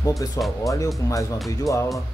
Bom pessoal, olha eu com mais uma vídeo aula.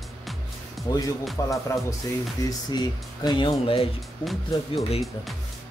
Hoje eu vou falar para vocês desse canhão LED ultravioleta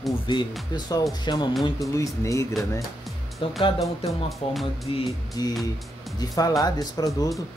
UV. O pessoal chama muito luz negra, né? Então cada um tem uma forma de, de, de falar desse produto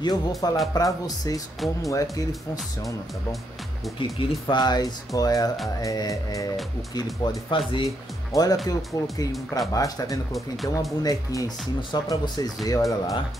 e eu vou falar para vocês como é que ele funciona, tá bom? O que, que ele faz, qual é, é, é o que ele pode fazer. Olha que eu coloquei um para baixo, tá vendo? Eu coloquei até uma bonequinha em cima só para vocês verem, olha lá.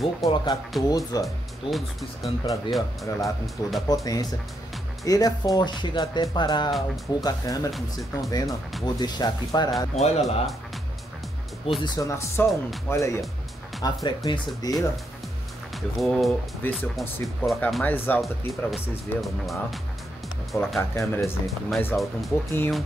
Vou colocar todos, ó, todos piscando para ver, ó, olha lá, com toda a potência. Ele é forte, chega até parar um pouco a câmera, como vocês estão vendo, ó. Vou deixar aqui parado. Olha lá, vou posicionar só um, olha aí, ó, a frequência dele, ó. Eu vou ver se eu consigo colocar mais alto aqui para vocês verem, vamos lá. Vou colocar a câmera aqui mais alto um pouquinho,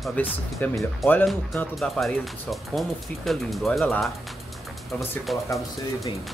para ver se fica melhor. Olha no canto da parede, pessoal, como fica lindo, olha lá para você colocar no seu evento.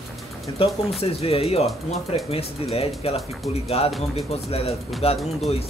Então, como vocês veem aí, ó, uma frequência de LED que ela ficou ligada. Vamos ver quantos LED ela ficou ligada. 1, 2,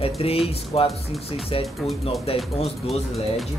é 3, 4, 5, 6, 7, 8, 9, 10, 11, 12 LED.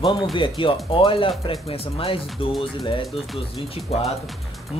Vamos ver aqui, ó, olha a frequência mais 12 LED, 12, 12, 24,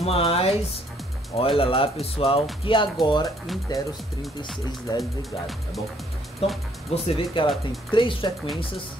mais, olha lá pessoal, que agora inteira os 36 LED ligados, tá bom? Então, você vê que ela tem três frequências,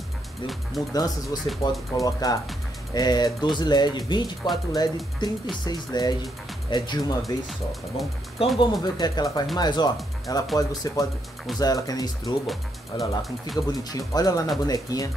mudanças você pode colocar é, 12 LED, 24 LED, 36 LED é de uma vez só, tá bom? Então vamos ver o que é que ela faz mais, ó. Ela pode, você pode usar ela que nem estrobo, olha lá como fica bonitinho. Olha lá na bonequinha,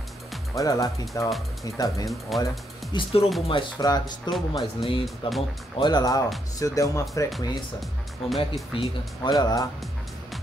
olha lá quem tá, quem tá vendo, olha. Estrobo mais fraco, estrobo mais lento, tá bom? Olha lá, ó, se eu der uma frequência, como é que fica? Olha lá,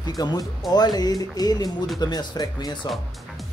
fica muito. Olha ele, ele muda também as frequências, ó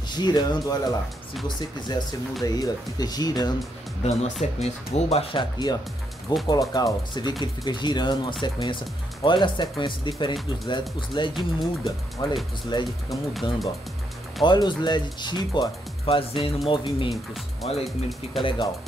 girando, olha lá. Se você quiser, você muda ele, ó, fica girando, dando uma sequência. Vou baixar aqui, ó. Vou colocar, ó. Você vê que ele fica girando uma sequência. Olha a sequência diferente dos LED. Os LED muda. Olha aí, os LED ficam mudando, ó. Olha os LED tipo, ó, fazendo movimentos. Olha aí como ele fica legal.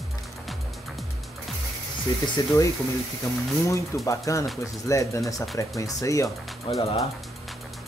Você percebeu aí como ele fica muito bacana com esses LED dando essa frequência aí, ó. Olha lá.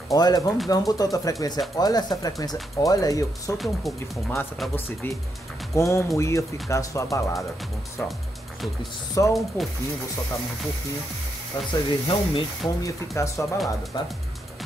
Olha, vamos, vamos botar outra frequência. Olha essa frequência. Olha aí, eu soltei um pouco de fumaça para você ver como ia ficar a sua balada. Bom, pessoal? Soltei só um pouquinho, vou soltar mais um pouquinho para você ver realmente como ia ficar a sua balada, tá?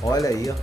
Olha aí, ó.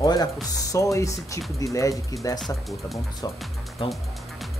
Olha só esse tipo de LED que dá essa cor, tá bom, pessoal? Então,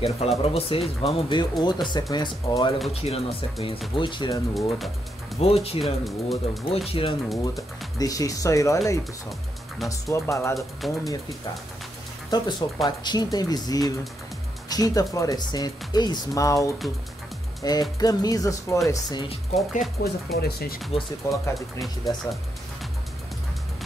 quero falar para vocês. Vamos ver outra sequência. Olha, vou tirando uma sequência, vou tirando outra vou tirando outra, vou tirando outra. Deixei só ele, olha aí pessoal, na sua balada como ia ficar. Então pessoal, para tinta invisível, tinta fluorescente, esmalto, é, camisas fluorescentes, qualquer coisa fluorescente que você colocar de frente dessa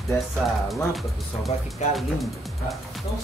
dessa lâmpada, pessoal, vai ficar lindo, tá? Então,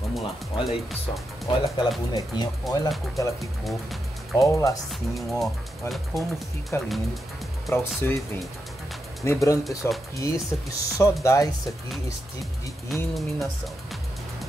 vamos lá, olha aí, pessoal, olha aquela bonequinha, olha a cor que ela ficou, olha o lacinho, ó, olha como fica lindo para o seu evento. Lembrando, pessoal, que isso aqui só dá isso aqui, esse tipo de iluminação.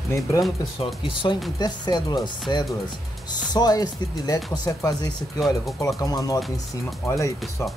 Lembrando, pessoal, que só em até cédulas, cédulas, só esse tipo de LED consegue fazer isso aqui. Olha, vou colocar uma nota em cima. Olha aí, pessoal.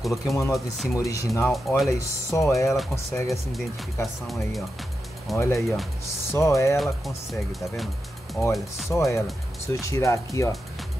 Coloquei uma nota em cima original. Olha aí, só ela consegue essa identificação aí, ó. Olha aí, ó. Só ela consegue, tá vendo? Olha, só ela. Se eu tirar aqui, ó,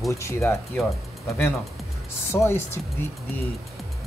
vou tirar aqui, ó. Tá vendo? Só esse tipo de, de,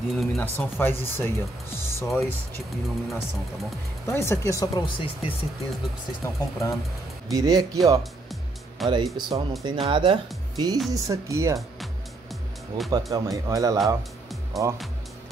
de, iluminação faz isso aí, ó. Só esse tipo de iluminação, tá bom? Então isso aqui é só para vocês terem certeza do que vocês estão comprando. Virei aqui, ó. Olha aí, pessoal, não tem nada. Fiz isso aqui, ó. Opa, calma aí. Olha lá, ó. ó.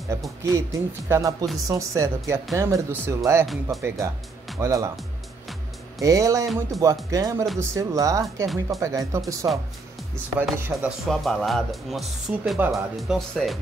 É porque tem que ficar na posição certa, porque a câmera do celular é ruim para pegar. Olha lá. Ela é muito boa. A câmera do celular que é ruim para pegar. Então, pessoal, isso vai deixar da sua balada uma super balada. Então serve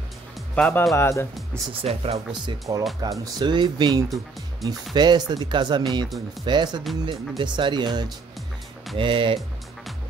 para balada, isso serve para você colocar no seu evento, em festa de casamento, em festa de aniversariante, é,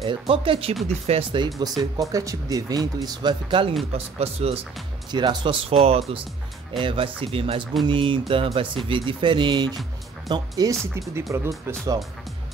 é, qualquer tipo de festa aí, você qualquer tipo de evento, isso vai ficar lindo para as pessoas tirar suas fotos, é, vai se ver mais bonita, vai se ver diferente. Então esse tipo de produto, pessoal,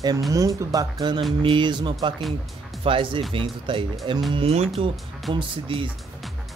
é muito bacana mesmo para quem faz evento, tá aí. É muito, como se diz,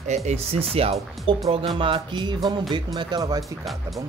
é, é essencial. Vou programar aqui e vamos ver como é que ela vai ficar, tá bom?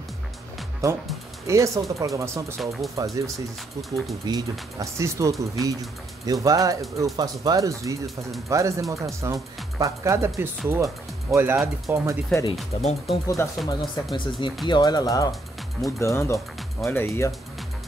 Então, Essa outra programação, pessoal, eu vou fazer, vocês escutam outro vídeo, assistam outro vídeo. Eu, vá, eu faço vários vídeos, fazendo várias demonstrações para cada pessoa olhar de forma diferente, tá bom? Então vou dar só mais uma sequenciazinha aqui, ó, olha lá, ó, mudando, ó, olha aí, ó.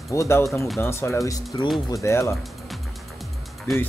Vou dar outra mudança, olha o estruvo dela,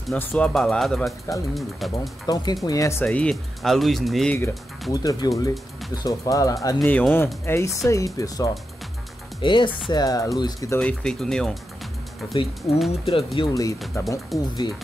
na sua balada vai ficar lindo, tá bom? Então quem conhece aí a luz negra, ultravioleta, o pessoal fala, a neon, é isso aí, pessoal. Essa é a luz que dá o efeito neon. Efeito ultravioleta, tá bom? UV.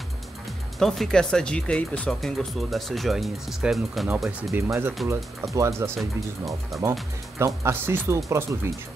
Então fica essa dica aí, pessoal. Quem gostou, dá seu joinha, se inscreve no canal para receber mais atualizações de vídeos novos, tá bom? Então assista o próximo vídeo.